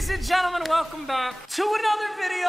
Ladies and gentlemen, welcome back to another video.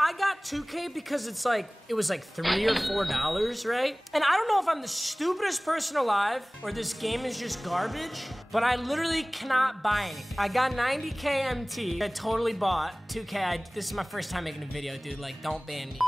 I got 2K because it's like, it was like three or four dollars, right? And I don't know if I'm the stupidest person alive or this game is just garbage, but I literally cannot buy anything. I got 90K MT. I totally bought 2K. I, this is my first time making a video, dude. Like, don't ban me.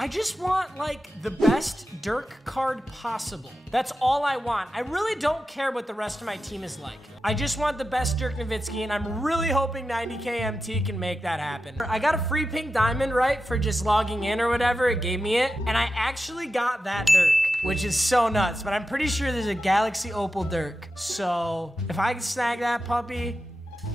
I just want like the best Dirk card possible. That's all I want. I really don't care what the rest of my team is like. I just want the best Dirk Nowitzki and I'm really hoping 90k MT can make that happen. I got a free pink diamond, right, for just logging in or whatever. It gave me it and I actually got that Dirk which is so nuts, but I'm pretty sure there's a Galaxy Opal Dirk. So if I can snag that puppy,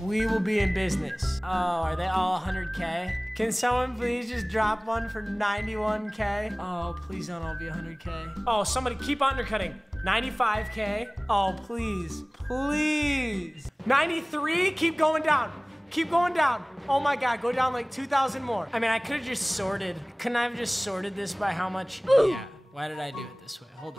we will be in business. Oh, are they all 100K? Can someone please just drop one for 91K? Oh, please don't all be 100K. Oh, somebody keep undercutting. 95K. Oh, please, please. 93, keep going down. Keep going down. Oh my God, go down like 2,000 more. I mean, I could have just sorted. Couldn't I have just sorted this by how much? Ooh. Yeah. Why did I do it this way? Hold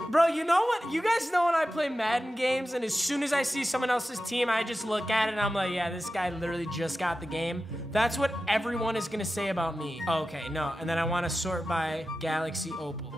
on. Bro, you know what? You guys know when I play Madden games and as soon as I see someone else's team, I just look at it and I'm like, yeah, this guy literally just got the game. That's what everyone is gonna say about me. Okay, no. And then I wanna sort by Galaxy Opal.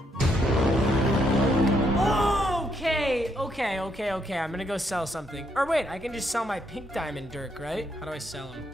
Okay, okay, okay, okay. I'm gonna go sell something. Or wait, I can just sell my pink diamond Dirk, right? How do I sell him?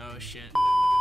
Oh shit.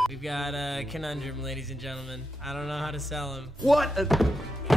We've got a conundrum, ladies and gentlemen. I don't know how to sell him. What an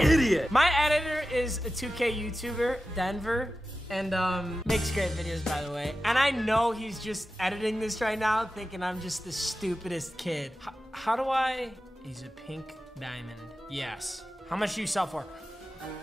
idiot. My editor is a 2K YouTuber, Denver, and um, makes great videos, by the way. And I know he's just editing this right now, thinking I'm just the stupidest kid. H how do I? He's a pink diamond. Yes. How much do you sell for?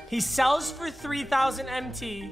He sells for 3,000 MT.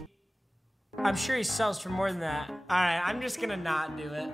I'm sure he sells for more than that. All right, I'm just gonna not do it.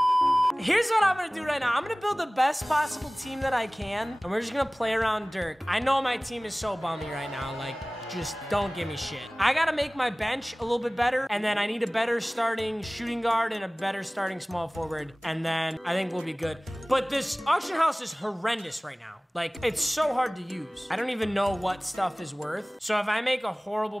Here's what I'm gonna do right now. I'm gonna build the best possible team that I can, and we're just gonna play around Dirk. I know my team is so bummy right now, like, just don't give me shit. I gotta make my bench a little bit better, and then I need a better starting shooting guard and a better starting small forward, and then I think we'll be good. But this auction house is horrendous right now. Like, it's so hard to use. I don't even know what stuff is worth. So if I make a horrible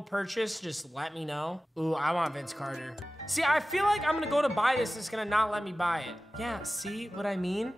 purchase, just let me know. Ooh, I want Vince Carter. See, I feel like I'm gonna go to buy this, it's gonna not let me buy it. Yeah, see what I mean?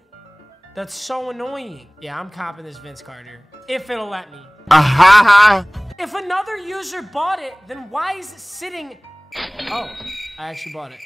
That's so annoying. Yeah, I'm copping this Vince Carter. If it'll let me. Uh-huh. If another user bought it, then why is it sitting? Oh, I actually bought it.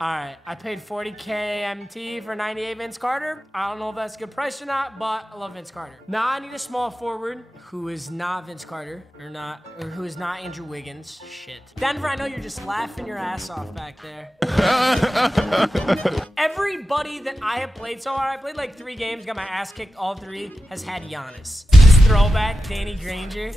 All right, I paid 40K MT for 98 Vince Carter. I don't know if that's a good price or not, but I love Vince Carter. Now I need a small forward who is not Vince Carter, or not, or who is not Andrew Wiggins. Shit. Denver, I know you're just laughing your ass off back there. Everybody that I have played so far, I played like three games, got my ass kicked all three, has had Giannis. This throwback, Danny Granger.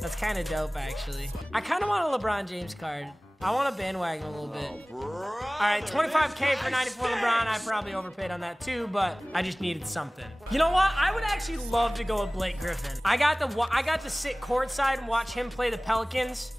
That's kind of dope, actually. I kind of want a LeBron James card. I want to bandwagon a little bit. All right, 25K for 94 LeBron. I probably overpaid on that too, but I just needed something. You know what? I would actually love to go with Blake Griffin. I got to I got to sit courtside and watch him play the Pelicans.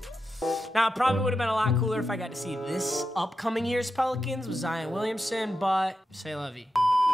Now, it probably would have been a lot cooler if I got to see this upcoming year's Pelicans with Zion Williamson, but say lovey.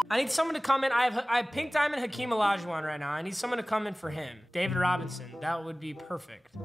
I need someone to come in. I have, I have Pink Diamond Hakeem Olajuwon right now. I need someone to come in for him. David Robinson. That would be perfect.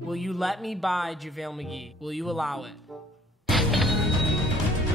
Will you let me buy JaVale McGee? Will you allow it?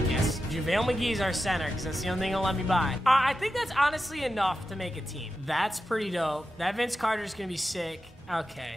Yes, JaVale McGee's our center because that's the only thing he'll let me buy. Uh, I think that's honestly enough to make a team. That's pretty dope. That Vince Carter's gonna be sick. Okay.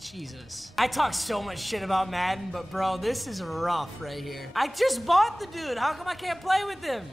Jesus. I talk so much shit about Madden, but bro, this is rough right here. I just bought the dude. How come I can't play with him?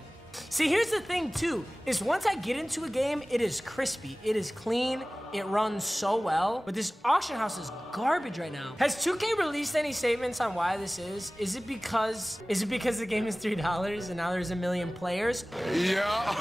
See, here's the thing too, is once I get into a game, it is crispy, it is clean, it runs so well. But this auction house is garbage right now. Has 2K released any statements on why this is? Is it because, is it because the game is $3 and now there's a million players? Yeah.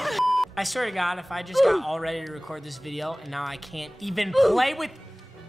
I swear to God, if I just got all ready to record this video and now I can't even play with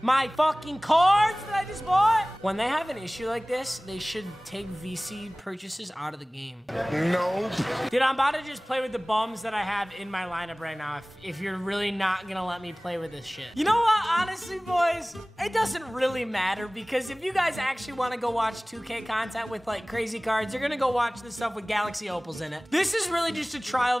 my fucking cards that I just bought. When they have an issue like this, they should take VC purchases out of the game. No. Dude, I'm about to just play with the bums that I have in my lineup right now if, if you're really not gonna let me play with this shit. You know what, honestly, boys? It doesn't really matter because if you guys actually wanna go watch 2K content with like crazy cards, you're gonna go watch this stuff with Galaxy Opals in it. This is really just a trial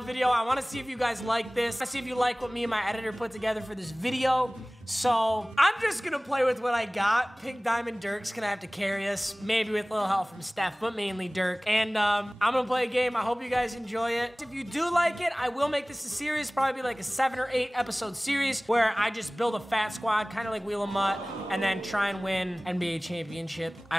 video. I wanna see if you guys like this. I see if you like what me and my editor put together for this video. So I'm just gonna play with what I got. Pink Diamond Dirk's gonna have to carry us, maybe with a little help from Steph, but mainly Dirk. And um, I'm gonna play a game. I hope you guys enjoy it. If you do like it, I will make this a series, probably like a seven or eight episode series where I just build a fat squad, kind of like Wheel of MUT, and then try and win NBA championship. I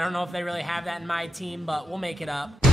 don't know if they really have that in MyTeam, but we'll make it up.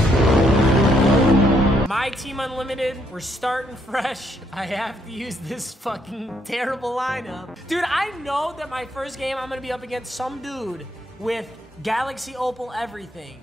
MyTeam Unlimited, we're starting fresh. I have to use this fucking terrible lineup. Dude, I know that my first game I'm gonna be up against some dude with Galaxy Opal everything.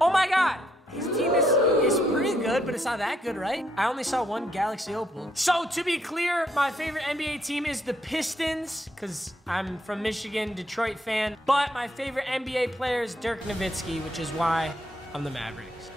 Oh my god! His team is, is pretty good, but it's not that good, right? I only saw one Galaxy Opal. So to be clear, my favorite NBA team is the Pistons, because I'm from Michigan, Detroit fan. But my favorite NBA player is Dirk Nowitzki, which is why I'm the Mavericks.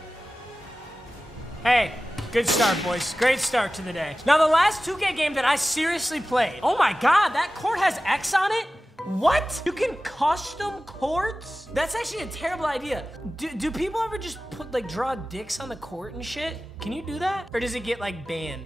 Hey, good start, boys. Great start to the day. Now, the last 2K game that I seriously played, oh my god, that court has X on it? What? You can custom courts? That's actually a terrible idea. Do, do people ever just put, like, draw dicks on the court and shit? Can you do that? Or does it get, like, banned?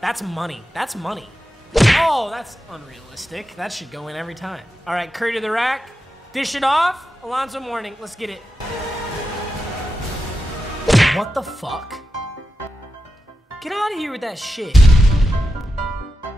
That's money. That's money. Oh, that's unrealistic. That should go in every time. All right, Curry to the rack. Dish it off. Alonzo Mourning. Let's get it. What the fuck? Get out of here with that shit.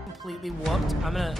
Completely whooped. I'm gonna...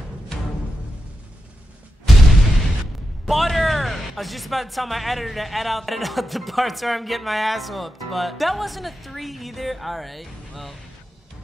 Butter! I was just about to tell my editor to edit out, edit out the parts where I'm getting my ass whooped, but that wasn't a three either. All right, well,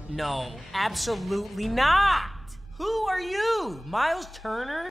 no, absolutely not. Who are you? Miles Turner?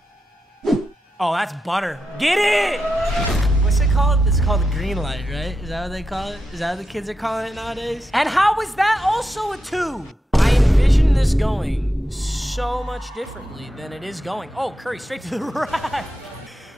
Oh, that's butter. Get it! What's it called? It's called the green light, right? Is that what they call it? Is that what the kids are calling it nowadays? And how is that also a two? I envision this going so much differently than it is going. Oh, Curry, straight to the rack.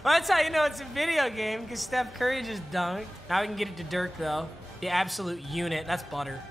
Well, that's how you know it's a video game, because Steph Curry just dunked. Now we can get it to Dirk, though. The absolute unit. That's butter.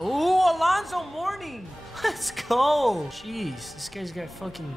Ooh, Alonzo Mourning. Let's go. Jeez, this guy's got fucking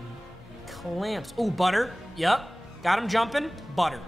clamps. Ooh, butter. Yep. Got him jumping. Butter.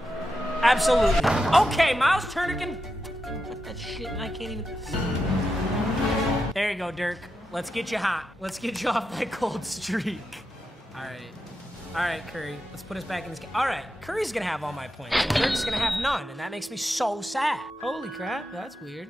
Absolutely. Okay, Miles Turner can put that shit and I can't even. There you go, Dirk. Let's get you hot. Let's get you off that cold streak. All right. All right, Curry. Let's put us back in this game. All right, Curry's gonna have all my points. And Dirk's gonna have none, and that makes me so sad. Holy crap, that's weird.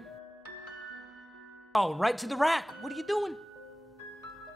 Oh, right to the rack. What are you doing?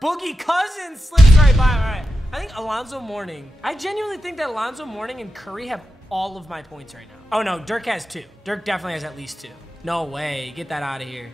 Boogie Cousins slips right by. All right. I think Alonzo Mourning. I genuinely think that Alonzo Mourning and Curry have all of my points right now. Oh no, Dirk has two. Dirk definitely has at least two. No way. Get that out of here.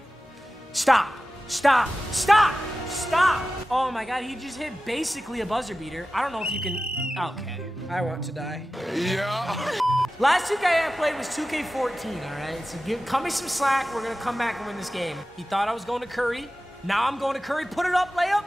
Stop. Stop. Stop. Stop. Oh my god, he just hit basically a buzzer beater. I don't know if you can. Okay. I want to die. Yeah. Last 2K I played was 2K14, all right? So give, cut me some slack. We're going to come back and win this game. He thought I was going to Curry. Now I'm going to Curry. Put it up, layup.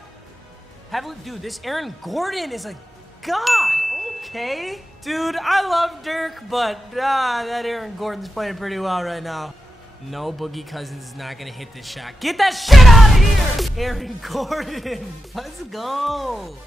Have a dude, this Aaron Gordon is a god. Okay. Dude, I love Dirk, but ah, that Aaron Gordon's playing pretty well right now. No, Boogie Cousins is not gonna hit this shot. Get that shit out of here! Aaron Gordon, let's go.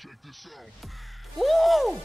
Check this out. Woo!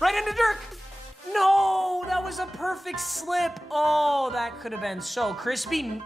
Right into Dirk. No, that was a perfect slip. Oh, that could have been so crispy.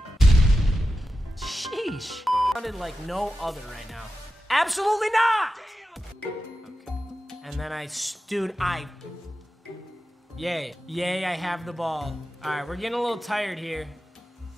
Sheesh. Sounded like no other right now. Absolutely not! Okay. And then I, dude, I, yay. Yay, I have the ball. All right, we're getting a little tired here.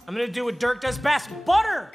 I'm gonna do what Dirk does best, butter!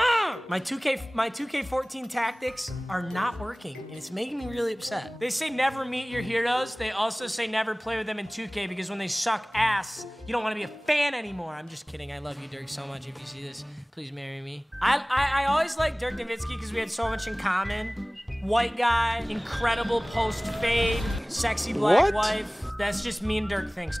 My 2K my 2K14 tactics are not working, and it's making me really upset. They say never meet your heroes. They also say never play with them in 2K because when they suck ass, you don't want to be a fan anymore. I'm just kidding. I love you, Dirk, so much. If you see this, please marry me. I I, I always like Dirk Nowitzki because we had so much in common. White guy, incredible post fade, sexy black What? wife. That's just me and Dirk things.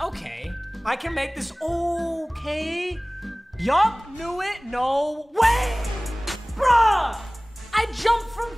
Okay, I can make this okay. Yup, knew it. No way, bruh. I jumped from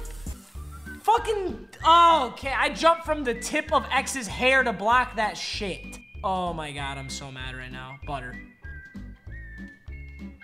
fucking. Oh, okay, I jumped from the tip of X's hair to block that shit. Oh my god, I'm so mad right now. Butter.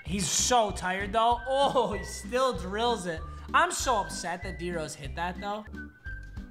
He's so tired though. Oh, he still drills it. I'm so upset that D-Rose hit that though.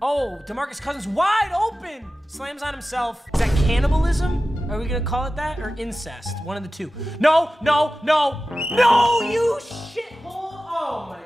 Oh, DeMarcus Cousins wide open. Slams on himself. Is that cannibalism? Are we gonna call it that? Or incest? One of the two. No, no, no, no, you shithole.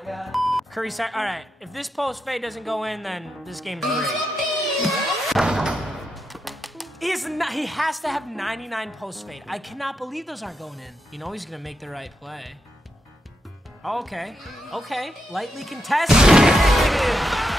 My Curry. All right, if this post fade doesn't go in, then this game's great. He, is not, he has to have 99 post fade. I cannot believe those aren't going in. You know he's gonna make the right play. Oh, okay, okay, lightly contested.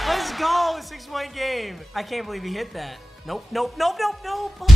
Let's go, six point game. I can't believe he hit that. Nope, nope, nope, nope, nope.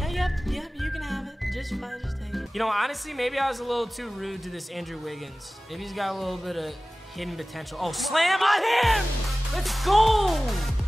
Hey, yep, yep, you can have it. Just fine, just take it. You know, honestly, maybe I was a little too rude to this Andrew Wiggins. Maybe he's got a little bit of hidden potential. Oh, slam on him! Let's go!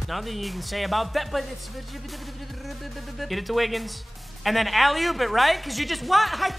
Nothing you can say about that, but it's... Get it to Wiggins. And then alley-oop it, right? Because you just... What? I,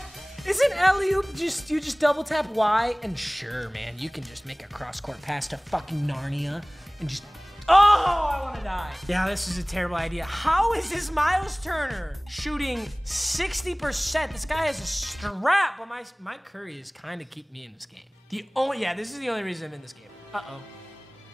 isn't alley-oop just... You just double tap Y? And sure, man, you can just make a cross-court pass to fucking Narnia and just... Oh, I want to die. Yeah, this is a terrible idea. How is this Miles Turner shooting 60%? This guy has a strap, but my, my Curry is kind of keep me in this game. The only, yeah, this is the only reason I'm in this game. Uh-oh.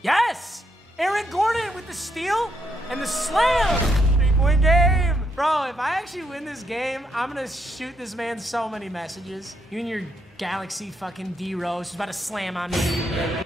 Yes! Aaron Gordon with the steal and the slam. Three-point game. Bro, if I actually win this game, I'm gonna shoot this man so many messages. You and your Galaxy fucking D-Rose is about to slam on me.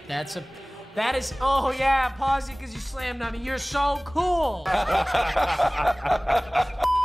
That's a, that is, oh yeah, pause it because you slammed on me. You're so cool.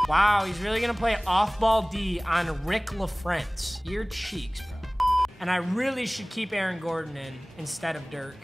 wow, he's really gonna play off-ball D on Rick LaFrentz. Your cheeks, bro. And I really should keep Aaron Gordon in instead of Dirk.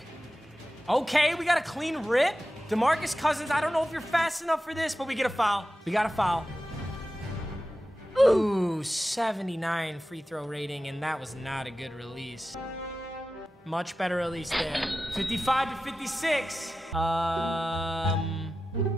Okay, we got a clean rip. DeMarcus Cousins, I don't know if you're fast enough for this, but we get a foul. We got a foul. Ooh, 79 free throw rating, and that was not a good release. Much better release there. 55 to 56. Um,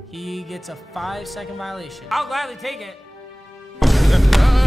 he gets a five second violation. I'll gladly take it.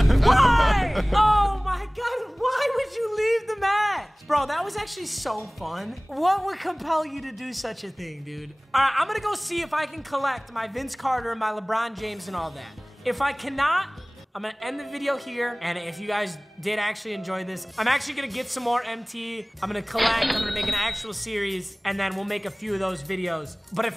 Why? Oh my god, why would you leave the match? Bro, that was actually so fun. What would compel you to do such a thing, dude? All right, I'm gonna go see if I can collect my Vince Carter and my LeBron James and all that. If I cannot, I'm gonna end the video here. And if you guys did actually enjoy this, I'm actually gonna get some more MT. I'm gonna collect, I'm gonna make an actual series, and then we'll make a few of those videos. But if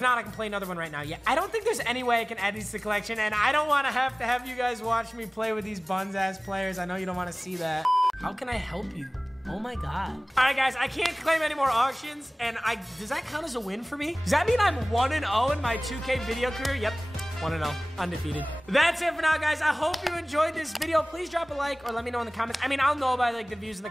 not, I can play another one right now. Yeah, I don't think there's any way I can add these to the collection, and I don't wanna have to have you guys watch me play with these buns-ass players. I know you don't wanna see that. How can I help you? Oh my god. All right, guys, I can't claim any more auctions, and I does that count as a win for me? Does that mean I'm 1-0 in my 2K video career? Yep. 1-0, undefeated. That's it for now, guys. I hope you enjoyed this video. Please drop a like or let me know in the comments. I mean, I'll know by like the views in the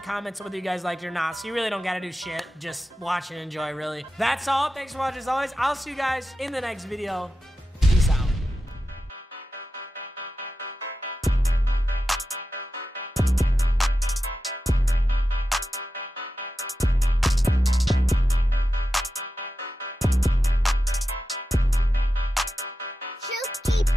comments whether you guys liked it or not, so you really don't gotta do shit. Just watch and enjoy, really. That's all. Thanks for watching, as always. I'll see you guys in the next video.